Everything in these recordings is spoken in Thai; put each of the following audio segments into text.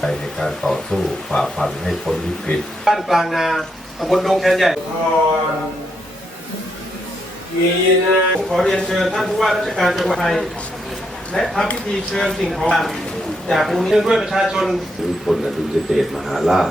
ใจในการต่อสู้ฝ่าฟันให้พ้นวิกฤตบ้านกลางนาตำบลดงแคนใหญ่พรมีนาขอเรียนเชิญท่านผู้ว่าราชการจังหวัดไทยและทำพิธีเชิญสิ่งของจากมูลนิธิด้วยประชาชนถึงพลอดุลยเดชมหาราช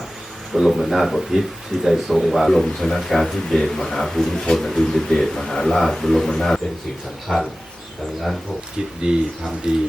บรมนาถบพิตรที่ได้ทรงวาลมชนการที่เดชมหาภูมิพลอดุลยเดชมหาราชบรมนาถเป็นสิ่งสำคัญดังนั้นพวกคิดดีทำดี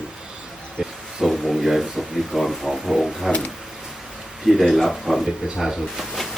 ทรงวงใยสบนิกรของพระองค์ท่าน ที่ได้รับความเป็นประชาชนครับ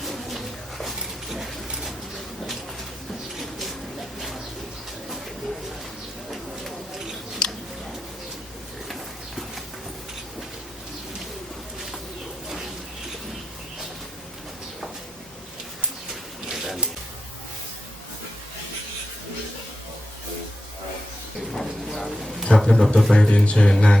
ครับลำดับต่อไปเรียนเชิญนาง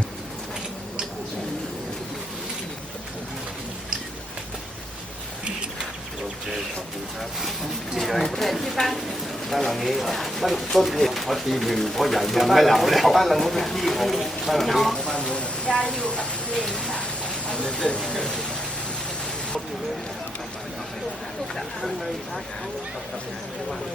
บ้านหลังนี้บ้านต้นเหตุพอตีหนึ่งพอใหญ่ยังไม่หลับแล้วบ้านหลังนู้นเป็นที่ของบ้านหลังนี้บ้านนู้นยายอยู่กับเพลงค่ะ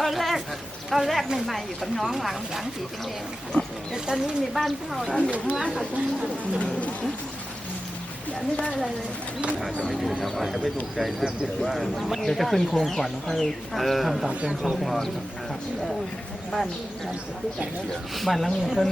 ตอนแรกตอนแรกใหม่ๆอยู่กับน้องหลังหลังสีแดงๆค่ะแต่ตอนนี้มีบ้านเช่าที่อยู่ข้างล่างค่ะตรงนี้ยังไม่ได้อะไรเลยอาจจะไม่อยู่นะอาจจะไม่ถูกใจท่านแต่ว่าเดี๋ยวจะขึ้นโครงก่อนแล้วค่อยเออทำต่อเป็นโครงก่อนครับบ้านบ้านที่กันเนี่ยบ้านหลังนี้เพิ่น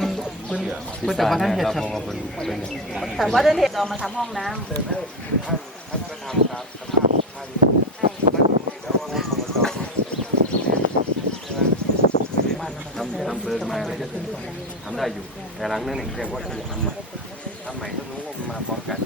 เพิ่นเพิ่นแต่ว่าท่านเห็ดครับแต่ว่าได้เด็กเรามาทำห้องน้ำท่านก็ทำตามสภาพท่านท่านแล้วก็อบตทำทำเบิกมาเลยทำได้อยู่ แต่หลังนั้นเองเรียกว่าคือทำใหม่ทำใหม่ต้องรู้ว่ามาพร้อมกัน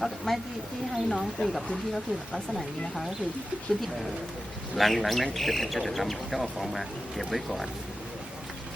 ก็ไม่ที่ที่ให้น้องคุยกับพื้นที่ก็คือลักษณะนี้นะคะก็คือพื้นที่หลังหลังนั้นจะจะจะทำต้องเอาของมาเก็บไว้ก่อน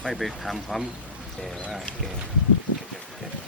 ค่อยไปทำพร้อมแกว่าแก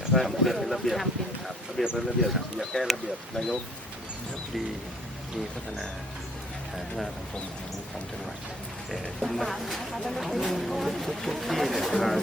แกจะจะทำระเบียบเป็นระเบียบครับระเบียบเป็นระเบียบอย่าแก้ระเบียบนายกดีมีพัฒนาพัฒนาสังคมของของจังหวัดแต่ที่มาทุกที่เนี่ยทาง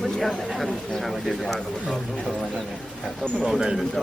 ท่านทางเทศบาลอบตต้องต้องต้องเอาได้เลยจ้ะ